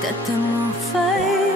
같은 무파이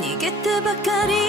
네게 때ばかり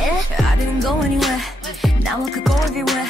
Yeah. I didn't go anywhere Now I could go everywhere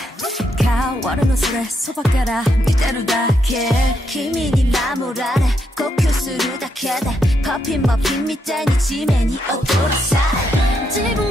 変わるのそれそばから見てるだけ君に守られ呼吸するだけでパピンマピンみたいに地面に踊らされ自分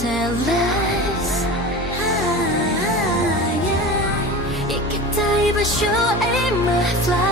tellers I, I, I, I, I, I, I, my I,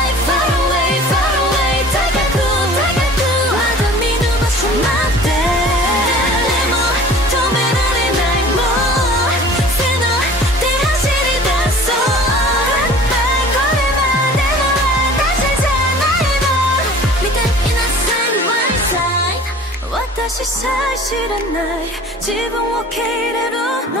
私さえ知らない。自分を受け入れるの。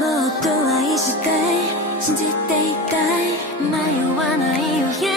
もっと愛したい。信じていたい。迷わないよ。Yeah,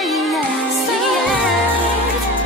yeah, yeah.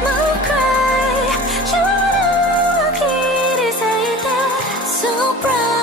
No cry 夜を切り裂いて。So bright